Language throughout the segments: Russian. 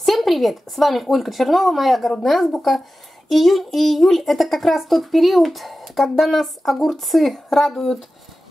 Всем привет! С вами Ольга Чернова, моя огородная азбука. Июнь и июль это как раз тот период, когда нас огурцы радуют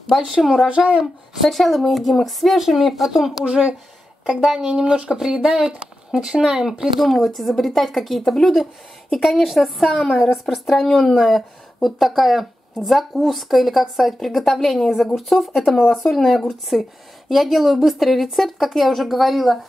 большим урожаем. Сначала мы едим их свежими, потом уже, когда они немножко приедают, начинаем придумывать, изобретать какие-то блюда. И, конечно, самая распространенная вот такая закуска или, как сказать, приготовление из огурцов – это малосольные огурцы. Я делаю быстрый рецепт, как я уже говорила,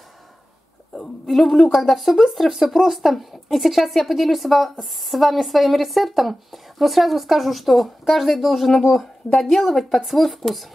люблю, когда все быстро, все просто. И сейчас я поделюсь с вами своим рецептом, но сразу скажу, что каждый должен его доделывать под свой вкус.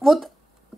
Вот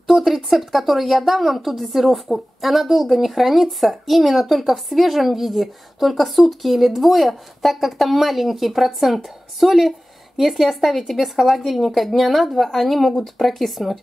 тот рецепт, который я дам вам, ту дозировку, она долго не хранится, именно только в свежем виде, только сутки или двое, так как там маленький процент соли. Если оставить без холодильника дня на два, они могут прокиснуть.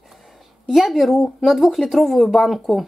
Я беру на двухлитровую банку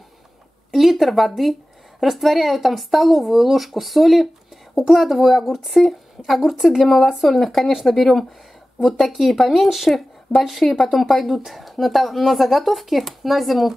литр воды, растворяю там столовую ложку соли, укладываю огурцы. Огурцы для малосольных, конечно, берем вот такие поменьше, большие потом пойдут на, на заготовки на зиму.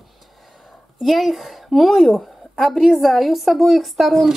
Я их мою, обрезаю с обоих сторон.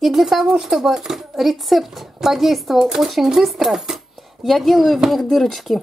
И для того, чтобы рецепт подействовал очень быстро, я делаю в них дырочки.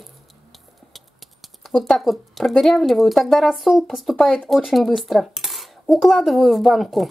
Вот так вот продырявливаю, тогда рассол поступает очень быстро укладываю в банку.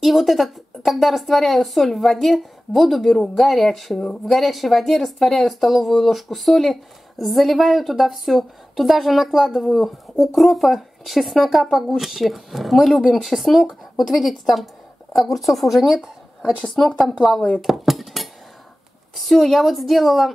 И вот этот, когда растворяю соль в воде, воду беру горячую. В горячей воде растворяю столовую ложку соли, заливаю туда все. Туда же накладываю укропа, чеснока погуще. Мы любим чеснок. Вот видите, там огурцов уже нет, а чеснок там плавает. Все, я вот сделала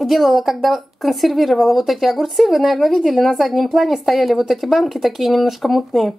делала, когда консервировала вот эти огурцы, вы, наверное, видели, на заднем плане стояли вот эти банки, такие немножко мутные.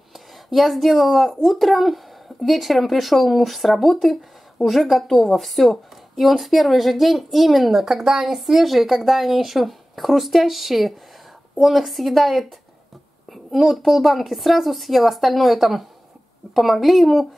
Я сделала утром, вечером пришел муж с работы, уже готово, все. И он в первый же день, именно когда они свежие, когда они еще хрустящие, он их съедает, ну вот полбанки сразу съел, остальное там помогли ему.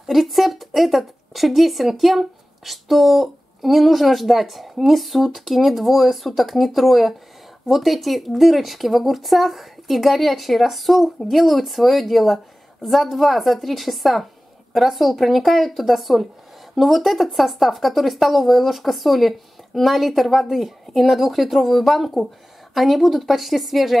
Рецепт этот чудесен тем, что не нужно ждать ни сутки, ни двое суток, ни трое. Вот эти дырочки в огурцах и горячий рассол делают свое дело. За два, за три часа рассол проникает туда соль. Но вот этот состав, который столовая ложка соли на литр воды и на двухлитровую банку, они будут почти свежие,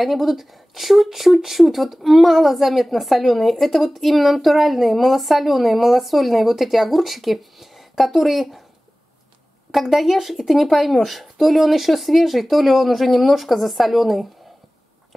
они будут чуть-чуть-чуть, вот мало заметно соленые. Это вот именно натуральные, малосоленые, малосольные вот эти огурчики, которые когда ешь, и ты не поймешь, то ли он еще свежий, то ли он уже немножко засоленый.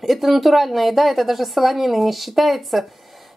Это натуральная еда, это даже солонины не считается.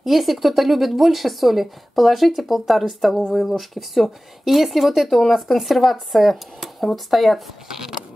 Если кто-то любит больше соли, положите полторы столовые ложки, все. И если вот это у нас консервация, вот стоят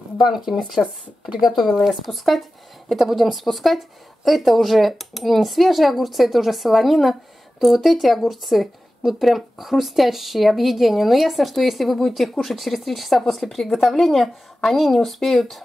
банки, мы сейчас приготовила я спускать, это будем спускать. Это уже не свежие огурцы, это уже солонина, то вот эти огурцы – вот прям хрустящие объедения. Но ясно, что если вы будете их кушать через 3 часа после приготовления, они не успеют,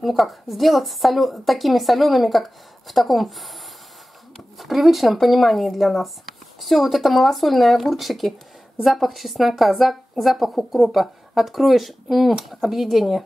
ну как, сделаться солё... такими солеными, как в таком в привычном понимании для нас. Все, вот это малосольные огурчики, запах чеснока, за... запах укропа. Откроешь м -м, объедение.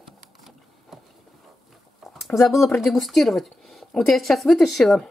Забыла продегустировать. Вот я сейчас вытащила.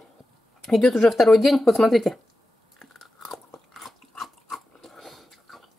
Идет уже второй день. Вот смотрите.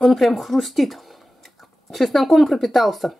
Он прям хрустит. Чесноком пропитался.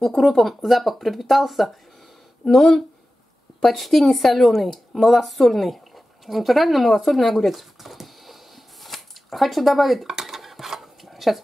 Укропом запах пропитался. Но он почти не соленый, малосольный. Натурально малосольный огурец. Хочу добавить... Сейчас.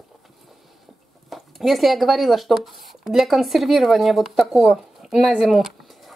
Если я говорила, что для консервирования вот такого на зиму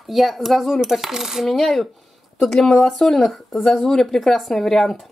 я зазулю почти не применяю, то для малосольных зазуля прекрасный вариант.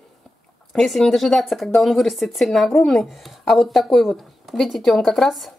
Если не дожидаться, когда он вырастет сильно огромный, а вот такой вот, видите, он как раз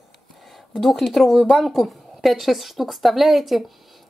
в двухлитровую банку 5-6 штук вставляете,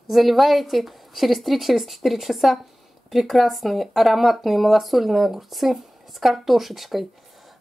заливаете, через 3-4 часа прекрасные ароматные малосольные огурцы с картошечкой,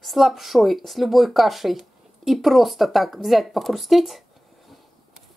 с лапшой, с любой кашей и просто так взять похрустеть,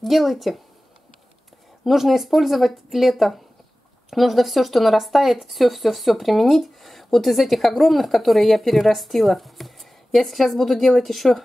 делайте. Нужно использовать лето Нужно все, что нарастает, все-все-все применить. Вот из этих огромных, которые я перерастила. Я сейчас буду делать еще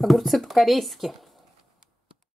огурцы по-корейски.